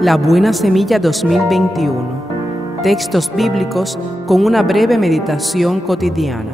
La Buena Semilla 2021. Textos bíblicos con una breve meditación cotidiana.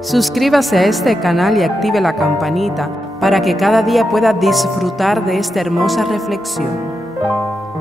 Suscríbase a este canal y active la campanita para que cada día pueda disfrutar de esta hermosa reflexión.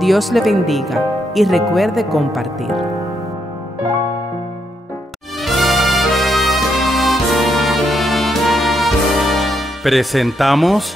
Dios le bendiga y recuerde compartir. Presentamos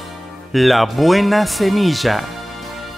la buena semilla,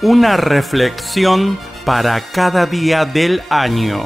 una reflexión para cada día del año.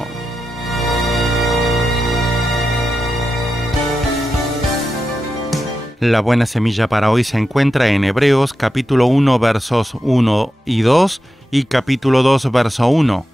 La buena semilla para hoy se encuentra en Hebreos capítulo 1 versos 1 y 2 y capítulo 2 verso 1.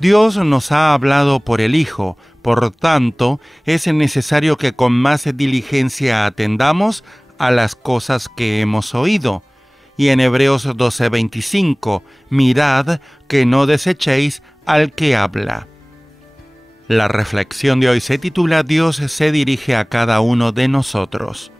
Dios nos ha hablado por el Hijo, por tanto es necesario que con más diligencia atendamos a las cosas que hemos oído. Y en Hebreos 12:25, mirad que no desechéis al que habla. La reflexión de hoy se titula Dios se dirige a cada uno de nosotros.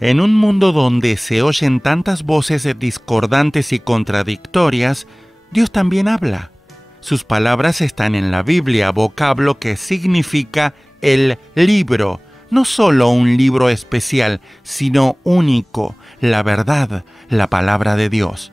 En un mundo donde se oyen tantas voces discordantes y contradictorias, Dios también habla. Sus palabras están en la Biblia, vocablo que significa el libro, no solo un libro especial, sino único, la verdad, la palabra de Dios.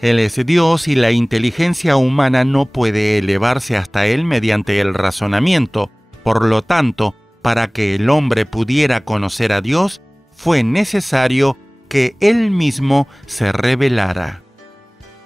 Él es Dios y la inteligencia humana no puede elevarse hasta Él mediante el razonamiento. Por lo tanto, para que el hombre pudiera conocer a Dios, fue necesario que Él mismo se revelara.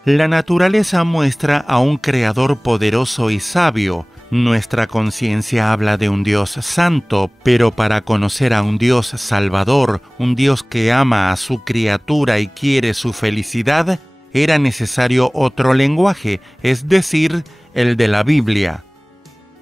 La naturaleza muestra a un Creador poderoso y sabio, nuestra conciencia habla de un Dios santo, pero para conocer a un Dios salvador, un Dios que ama a su criatura y quiere su felicidad, era necesario otro lenguaje, es decir, el de la Biblia.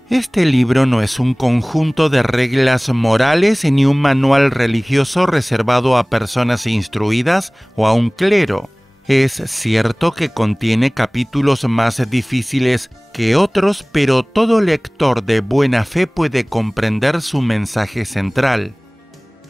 Este libro no es un conjunto de reglas morales ni un manual religioso reservado a personas instruidas o a un clero. Es cierto que contiene capítulos más difíciles que otros, pero todo lector de buena fe puede comprender su mensaje central.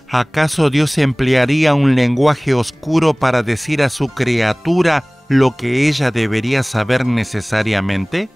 ¿Acaso Dios emplearía un lenguaje oscuro para decir a su criatura lo que ella debería saber necesariamente?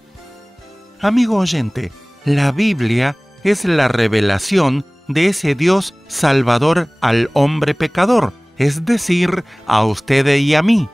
Amigo oyente, la Biblia es la revelación de ese Dios salvador al hombre pecador, es decir, a usted y a mí.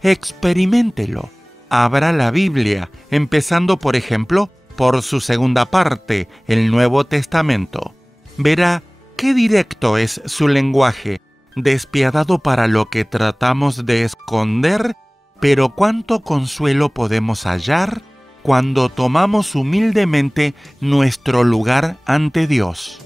Experiméntelo. Abra la Biblia, empezando por ejemplo por su segunda parte, el Nuevo Testamento. Verá qué directo es su lenguaje, despiadado para lo que tratamos de esconder, pero cuánto consuelo podemos hallar cuando tomamos humildemente nuestro lugar ante Dios.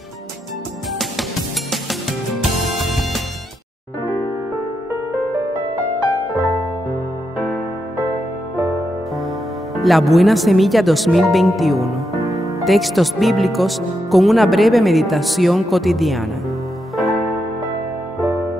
La Buena Semilla 2021. Textos bíblicos con una breve meditación cotidiana.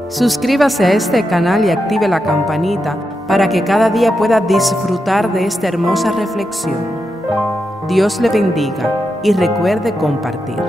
Suscríbase a este canal y active la campanita para que cada día pueda disfrutar de esta hermosa reflexión. Dios le bendiga y recuerde compartir.